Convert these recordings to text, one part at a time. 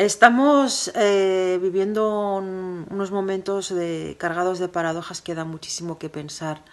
Estamos eh, viviendo unos momentos cargados de paradojas que dan muchísimo que pensar.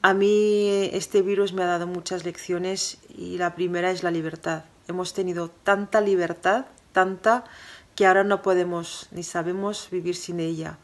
A mí este virus me ha dado muchas lecciones y la primera es la libertad. Hemos tenido tanta libertad, tanta, que ahora no podemos ni sabemos vivir sin ella.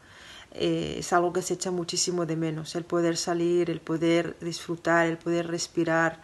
Eh, es algo que se echa muchísimo de menos, el poder salir, el poder disfrutar, el poder respirar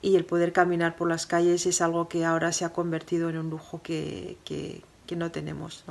y el poder caminar por las calles es algo que ahora se ha convertido en un lujo que, no tenemos.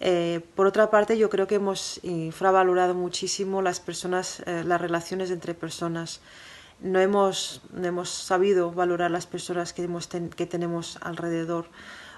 Eh, por otra parte, yo creo que hemos infravalorado muchísimo las personas, eh, las relaciones entre personas. No hemos, hemos sabido valorar las personas que, que tenemos alrededor.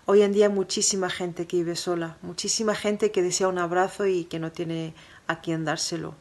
Hoy en día hay muchísima gente que vive sola, muchísima gente que desea un abrazo y que no tiene a quien dárselo.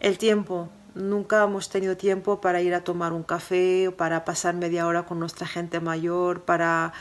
El tiempo, nunca hemos tenido tiempo para ir a tomar un café o para pasar media hora con nuestra gente mayor, para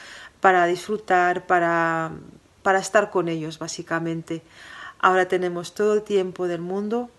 para disfrutar, para, para estar con ellos básicamente. Ahora tenemos todo el tiempo del mundo,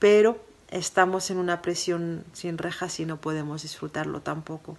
pero estamos en una presión sin rejas y no podemos disfrutarlo tampoco.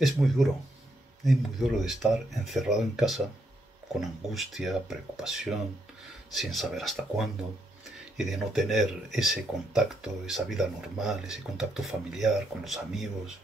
Es muy duro, es muy duro de estar encerrado en casa con angustia, preocupación, sin saber hasta cuándo, y de no tener ese contacto, esa vida normal, ese contacto familiar con los amigos,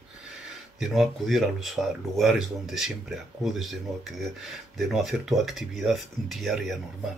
de no acudir a los lugares donde siempre acudes, de no, hacer tu actividad diaria normal.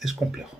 Es complejo.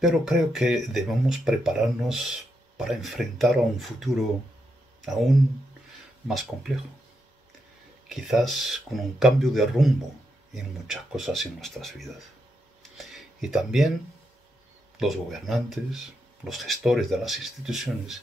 Pero creo que debemos prepararnos para enfrentar a un futuro aún más complejo, quizás con un cambio de rumbo en muchas cosas en nuestras vidas. Y también los gobernantes, los gestores de las instituciones,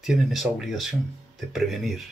tienen esa obligación de prevenir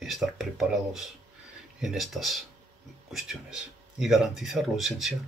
y estar preparados en estas cuestiones y garantizar lo esencial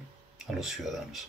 a los ciudadanos.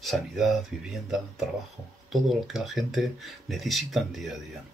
Sanidad, vivienda, trabajo, todo lo que la gente necesita día a día.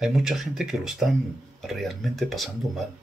Hay mucha gente que lo están realmente pasando mal,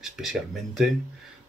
especialmente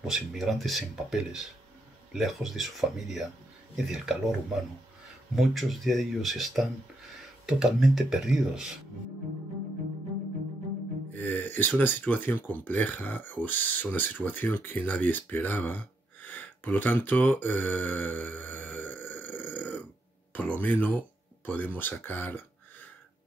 los inmigrantes sin papeles, lejos de su familia y del calor humano. Muchos de ellos están totalmente perdidos. Eh, es una situación compleja, es una situación que nadie esperaba. Por lo tanto, eh, por lo menos podemos sacar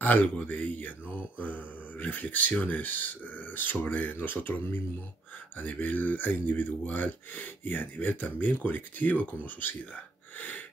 algo de ella, ¿no? Eh, reflexiones sobre nosotros mismos a nivel individual y a nivel también colectivo como sociedad.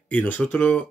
Y nosotros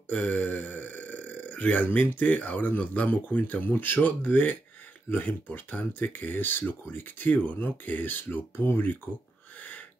realmente ahora nos damos cuenta mucho de lo importante que es lo colectivo, ¿no? que es lo público,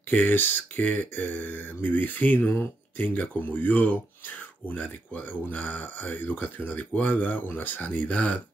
que es que eh, mi vecino tenga como yo una, una educación adecuada, una sanidad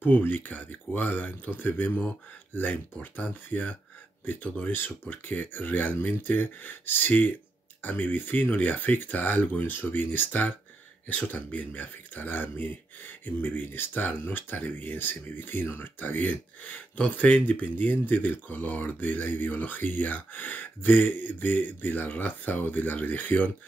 pública adecuada. Entonces vemos la importancia de todo eso, porque realmente si a mi vecino le afecta algo en su bienestar, eso también me afectará a mí en mi bienestar. No estaré bien si mi vecino no está bien. Entonces, independiente del color, de la ideología, de, de, la raza o de la religión,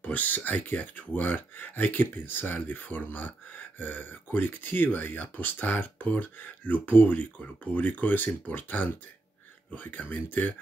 pues hay que actuar, hay que pensar de forma eh, colectiva y apostar por lo público. Lo público es importante, lógicamente,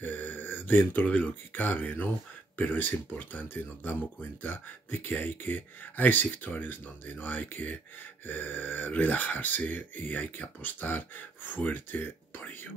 eh, dentro de lo que cabe, ¿no? pero es importante, nos damos cuenta de que hay, que, hay sectores donde no hay que eh, relajarse y hay que apostar fuerte por ello.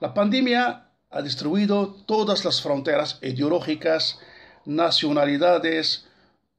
La pandemia ha destruido todas las fronteras ideológicas, nacionalidades,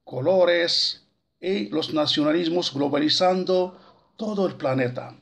colores y los nacionalismos globalizando todo el planeta.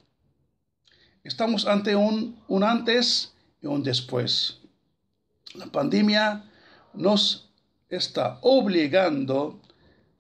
Estamos ante un, un antes y un después. La pandemia nos está obligando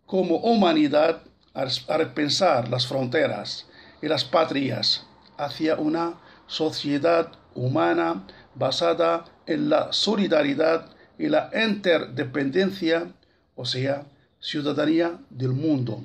como humanidad a repensar las fronteras y las patrias hacia una sociedad humana basada en la solidaridad y la interdependencia, o sea, ciudadanía del mundo.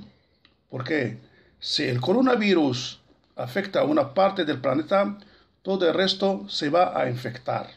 Porque si el coronavirus afecta a una parte del planeta, todo el resto se va a infectar.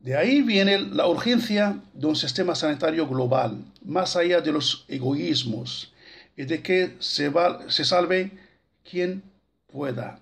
De ahí viene la urgencia de un sistema sanitario global, más allá de los egoísmos, y de que se, salve quien pueda.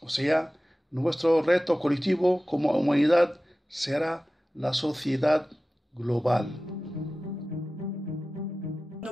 O sea, nuestro reto colectivo como humanidad será la sociedad global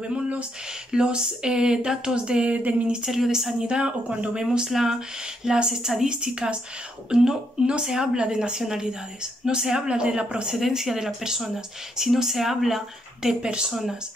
vemos los, los eh, datos del Ministerio de Sanidad o cuando vemos las estadísticas, no, no se habla de nacionalidades, no se habla de la procedencia de las personas, sino se habla de personas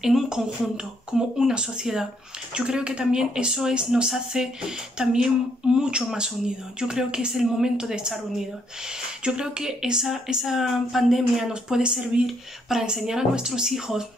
en un conjunto, como una sociedad. Yo creo que también eso es, nos hace también mucho más unidos. Yo creo que es el momento de estar unidos. Yo creo que esa, esa pandemia nos puede servir para enseñar a nuestros hijos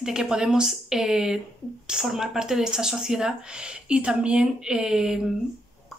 de que podemos eh, formar parte de esta sociedad y también eh,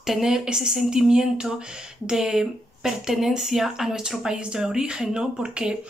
tener ese sentimiento de pertenencia a nuestro país de origen, ¿no? Porque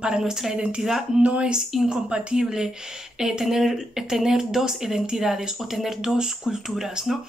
para nuestra identidad no es incompatible eh, tener, tener dos identidades o tener dos culturas, ¿no?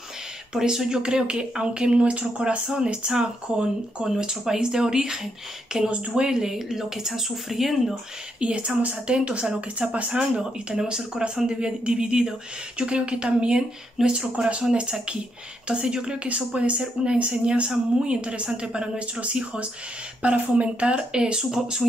Por eso yo creo que aunque nuestro corazón está con, nuestro país de origen, que nos duele lo que están sufriendo y estamos atentos a lo que está pasando y tenemos el corazón dividido, yo creo que también nuestro corazón está aquí. Entonces yo creo que eso puede ser una enseñanza muy interesante para nuestros hijos, para fomentar eh, su, su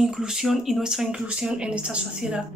y nuestra inclusión en esta sociedad.